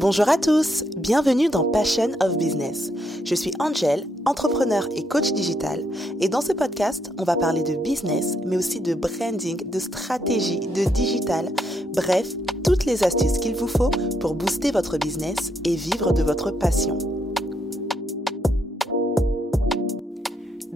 Bonjour à tous, bienvenue dans Passion of Business. Je suis Angel, entrepreneur et coach digital, et dans ce podcast, on va parler de business, mais aussi de branding, de stratégie, de digital, bref, toutes les astuces qu'il vous faut pour booster votre business et vivre de votre passion.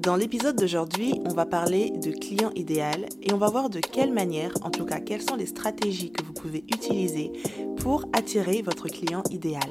Dans l'épisode d'aujourd'hui, on va parler de client idéal et on va voir de quelle manière, en tout cas quelles sont les stratégies que vous pouvez utiliser pour attirer votre client idéal.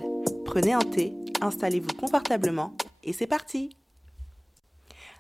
Prenez un thé, installez-vous confortablement et c'est parti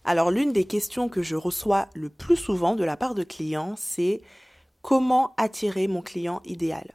Alors l'une des questions que je reçois le plus souvent de la part de clients, c'est comment attirer mon client idéal?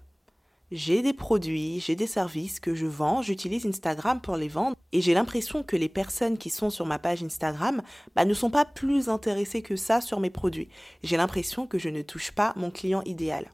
J'ai des produits, j'ai des services que je vends, j'utilise Instagram pour les vendre et j'ai l'impression que les personnes qui sont sur ma page Instagram bah, ne sont pas plus intéressées que ça sur mes produits. J'ai l'impression que je ne touche pas mon client idéal.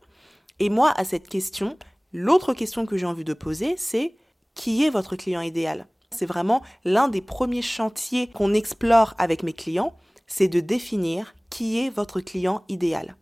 Et moi, à cette question, l'autre question que j'ai envie de poser, c'est qui est votre client idéal? C'est vraiment l'un des premiers chantiers qu'on explore avec mes clients, c'est de définir qui est votre client idéal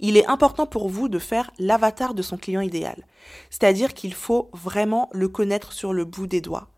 il est important pour vous de faire l'avatar de son client idéal. C'est-à-dire qu'il faut vraiment le connaître sur le bout des doigts.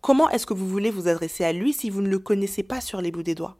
Comment est-ce que vous voulez vous adresser à lui si vous ne le connaissez pas sur les bouts des doigts?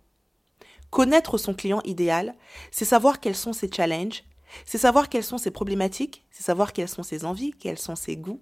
Connaître son client idéal, c'est savoir quels sont ses challenges, c'est savoir quelles sont ses problématiques, c'est savoir quelles sont ses envies, quels sont ses goûts,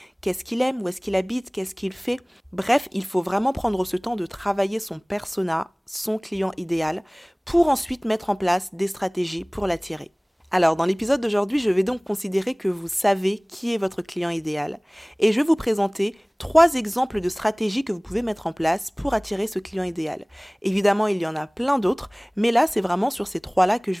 qu'est-ce qu'il aime, où est-ce qu'il habite, qu'est-ce qu'il fait. Bref, il faut vraiment prendre ce temps de travailler son persona, son client idéal, pour ensuite mettre en place des stratégies pour l'attirer. Alors, dans l'épisode d'aujourd'hui, je vais donc considérer que vous savez qui est votre client idéal et je vais vous présenter trois exemples de stratégies que vous pouvez mettre en place pour attirer ce client idéal. Évidemment, il y en a plein d'autres, mais là, c'est vraiment sur ces trois-là que je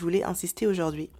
voulais insister aujourd'hui.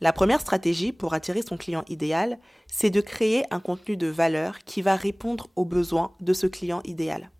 La première stratégie pour attirer son client idéal, c'est de créer un contenu de valeur qui va répondre aux besoins de ce client idéal.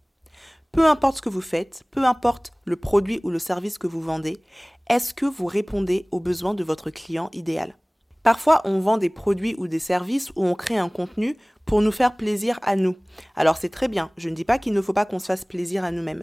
Peu importe ce que vous faites, peu importe le produit ou le service que vous vendez, est-ce que vous répondez aux besoins de votre client idéal? Parfois, on vend des produits ou des services ou on crée un contenu pour nous faire plaisir à nous. Alors c'est très bien, je ne dis pas qu'il ne faut pas qu'on se fasse plaisir à nous-mêmes.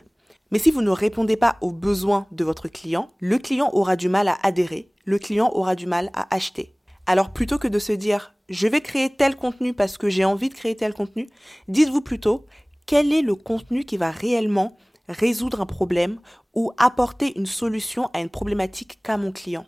Mais si vous ne répondez pas aux besoins de votre client, le client aura du mal à adhérer, le client aura du mal à acheter. Alors plutôt que de se dire je vais créer tel contenu parce que j'ai envie de créer tel contenu, dites-vous plutôt quel est le contenu qui va réellement résoudre un problème ou apporter une solution à une problématique qu'a mon client.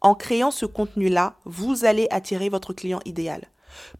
En créant ce contenu-là, vous allez attirer votre client idéal.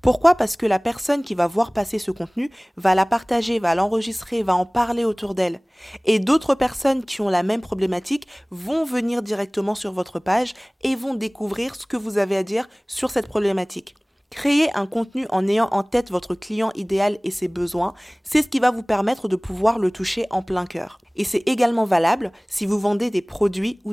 Pourquoi? Parce que la personne qui va voir passer ce contenu va la partager, va l'enregistrer, va en parler autour d'elle. Et d'autres personnes qui ont la même problématique vont venir directement sur votre page et vont découvrir ce que vous avez à dire sur cette problématique. Créer un contenu en ayant en tête votre client idéal et ses besoins, c'est ce qui va vous permettre de pouvoir le toucher en plein cœur. Et c'est également valable si vous vendez des produits ou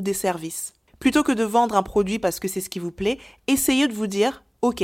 des services. Plutôt que de vendre un produit parce que c'est ce qui vous plaît, essayez de vous dire, OK,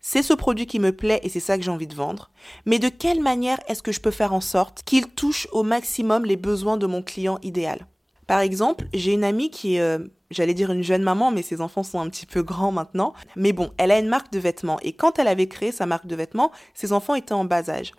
c'est ce produit qui me plaît et c'est ça que j'ai envie de vendre, mais de quelle manière est-ce que je peux faire en sorte qu'il touche au maximum les besoins de mon client idéal? Par exemple, j'ai une amie qui est euh, j'allais dire une jeune maman, mais ses enfants sont un petit peu grands maintenant. Mais bon, elle a une marque de vêtements. Et quand elle avait créé sa marque de vêtements, ses enfants étaient en bas âge.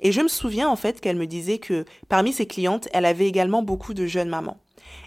Et je me souviens en fait qu'elle me disait que parmi ses clientes, elle avait également beaucoup de jeunes mamans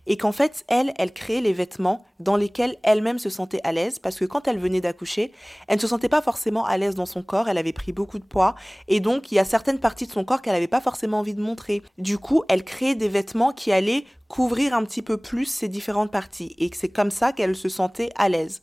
et qu'en fait, elle, elle créait les vêtements dans lesquels elle-même se sentait à l'aise, parce que quand elle venait d'accoucher, elle ne se sentait pas forcément à l'aise dans son corps, elle avait pris beaucoup de poids, et donc il y a certaines parties de son corps qu'elle n'avait pas forcément envie de montrer. Du coup, elle créait des vêtements qui allaient couvrir un petit peu plus ces différentes parties, et c'est comme ça qu'elle se sentait à l'aise.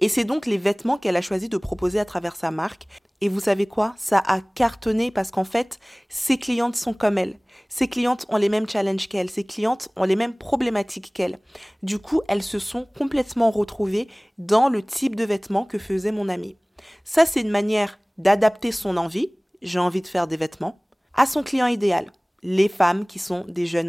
Et c'est donc les vêtements qu'elle a choisi de proposer à travers sa marque, et vous savez quoi? Ça a cartonné parce qu'en fait, ses clientes sont comme elle. Ses clientes ont les mêmes challenges qu'elle, ses clientes ont les mêmes problématiques qu'elle. Du coup, elles se sont complètement retrouvées dans le type de vêtements que faisait mon amie. Ça, c'est une manière d'adapter son envie, j'ai envie de faire des vêtements, à son client idéal. Les femmes qui sont des jeunes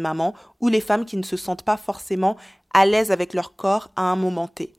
mamans ou les femmes qui ne se sentent pas forcément à l'aise avec leur corps à un moment T.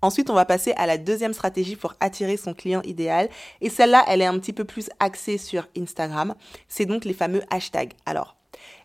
Ensuite, on va passer à la deuxième stratégie pour attirer son client idéal. Et celle-là, elle est un petit peu plus axée sur Instagram. C'est donc les fameux hashtags. Alors,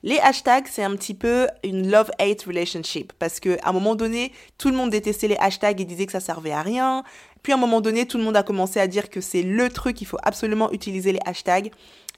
les hashtags, c'est un petit peu une love-hate relationship parce qu'à un moment donné, tout le monde détestait les hashtags et disait que ça servait à rien. Puis à un moment donné, tout le monde a commencé à dire que c'est le truc, il faut absolument utiliser les hashtags.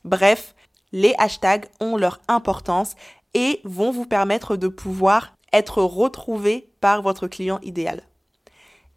Bref, les hashtags ont leur importance et vont vous permettre de pouvoir être retrouvé par votre client idéal.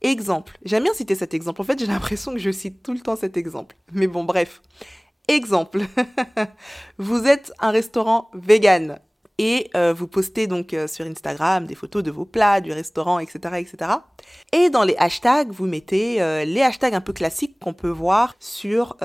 Exemple. J'aime bien citer cet exemple. En fait, j'ai l'impression que je cite tout le temps cet exemple. Mais bon, bref. Exemple, vous êtes un restaurant vegan et euh, vous postez donc euh, sur Instagram des photos de vos plats, du restaurant, etc., etc. Et dans les hashtags, vous mettez euh, les hashtags un peu classiques qu'on peut voir sur,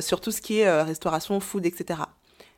sur tout ce qui est restauration, food, etc.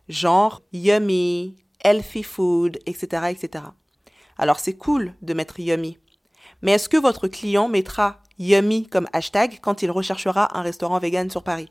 Genre yummy, healthy food, etc., etc. Alors c'est cool de mettre yummy, mais est-ce que votre client mettra yummy comme hashtag quand il recherchera un restaurant vegan sur Paris?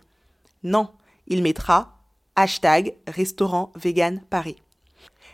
Non, il mettra hashtag restaurant vegan Paris.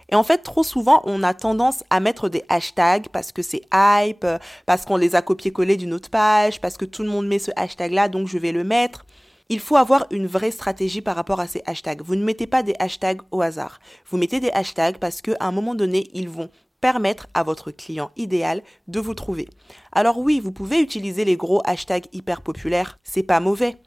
Et en fait, trop souvent, on a tendance à mettre des hashtags parce que c'est hype, parce qu'on les a copiés-collés d'une autre page, parce que tout le monde met ce hashtag-là, donc je vais le mettre. Il faut avoir une vraie stratégie par rapport à ces hashtags. Vous ne mettez pas des hashtags au hasard. Vous mettez des hashtags parce qu'à un moment donné, ils vont permettre à votre client idéal de vous trouver. Alors oui, vous pouvez utiliser les gros hashtags hyper populaires, c'est pas mauvais,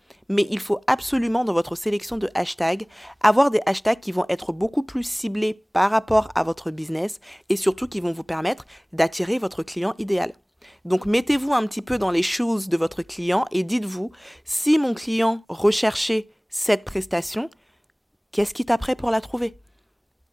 mais il faut absolument dans votre sélection de hashtags avoir des hashtags qui vont être beaucoup plus ciblés par rapport à votre business et surtout qui vont vous permettre d'attirer votre client idéal. Donc mettez-vous un petit peu dans les choses de votre client et dites-vous, si mon client recherchait cette prestation, qu'est-ce qui t'apprête pour la trouver?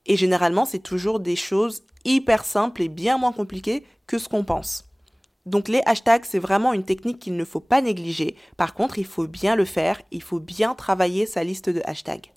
Et généralement, c'est toujours des choses hyper simples et bien moins compliquées que ce qu'on pense. Donc les hashtags, c'est vraiment une technique qu'il ne faut pas négliger. Par contre, il faut bien le faire, il faut bien travailler sa liste de hashtags.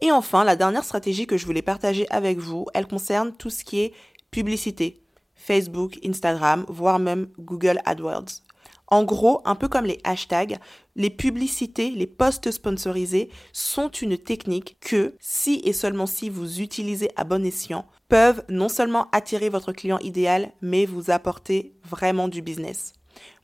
Et enfin, la dernière stratégie que je voulais partager avec vous, elle concerne tout ce qui est publicité. Facebook, Instagram, voire même Google AdWords. En gros, un peu comme les hashtags, les publicités, les posts sponsorisés sont une technique que, si et seulement si vous utilisez à bon escient, peuvent non seulement attirer votre client idéal, mais vous apporter vraiment du business.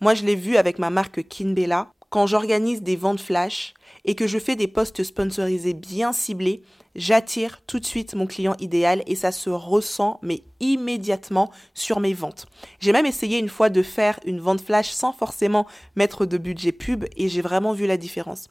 Moi, je l'ai vu avec ma marque Kinbella. Quand j'organise des ventes flash et que je fais des posts sponsorisés bien ciblés, j'attire tout de suite mon client idéal et ça se ressent mais immédiatement sur mes ventes. J'ai même essayé une fois de faire une vente flash sans forcément mettre de budget pub et j'ai vraiment vu la différence.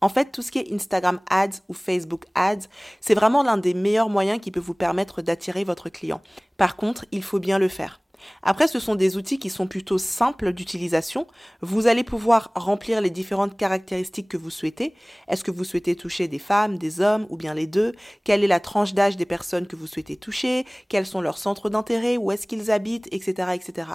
En fait, tout ce qui est Instagram Ads ou Facebook Ads, c'est vraiment l'un des meilleurs moyens qui peut vous permettre d'attirer votre client. Par contre, il faut bien le faire. Après, ce sont des outils qui sont plutôt simples d'utilisation. Vous allez pouvoir remplir les différentes caractéristiques que vous souhaitez. Est-ce que vous souhaitez toucher des femmes, des hommes ou bien les deux? Quelle est la tranche d'âge des personnes que vous souhaitez toucher? Quels sont leurs centres d'intérêt? Où est-ce qu'ils habitent? Etc. etc.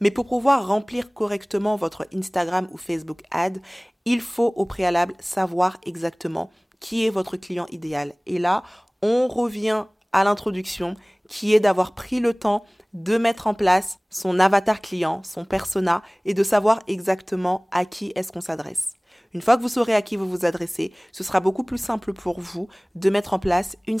Mais pour pouvoir remplir correctement votre Instagram ou Facebook ad, il faut au préalable savoir exactement qui est votre client idéal. Et là, on revient à l'introduction qui est d'avoir pris le temps de mettre en place son avatar client, son persona, et de savoir exactement à qui est-ce qu'on s'adresse. Une fois que vous saurez à qui vous vous adressez, ce sera beaucoup plus simple pour vous de mettre en place une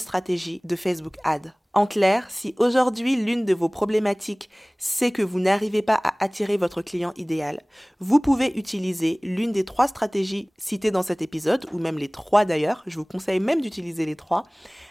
stratégie de Facebook Ad. En clair, si aujourd'hui l'une de vos problématiques c'est que vous n'arrivez pas à attirer votre client idéal, vous pouvez utiliser l'une des trois stratégies citées dans cet épisode, ou même les trois d'ailleurs, je vous conseille même d'utiliser les trois,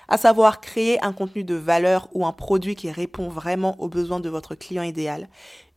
à savoir créer un contenu de valeur ou un produit qui répond vraiment aux besoins de votre client idéal,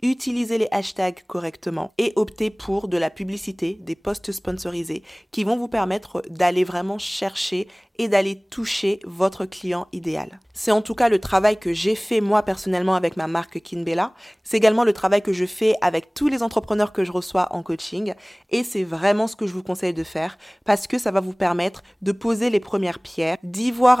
utilisez les hashtags correctement et optez pour de la publicité, des posts sponsorisés qui vont vous permettre d'aller vraiment chercher et d'aller toucher votre client idéal. C'est en tout cas le travail que j'ai fait moi personnellement avec ma marque Kinbella. C'est également le travail que je fais avec tous les entrepreneurs que je reçois en coaching et c'est vraiment ce que je vous conseille de faire parce que ça va vous permettre de poser les premières pierres, d'y voir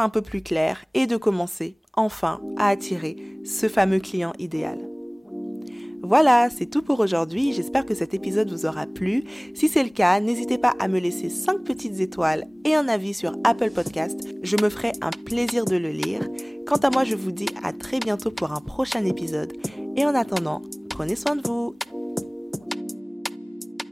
un peu plus clair et de commencer enfin à attirer ce fameux client idéal. Voilà, c'est tout pour aujourd'hui. J'espère que cet épisode vous aura plu. Si c'est le cas, n'hésitez pas à me laisser 5 petites étoiles et un avis sur Apple Podcast. Je me ferai un plaisir de le lire. Quant à moi, je vous dis à très bientôt pour un prochain épisode. Et en attendant, prenez soin de vous.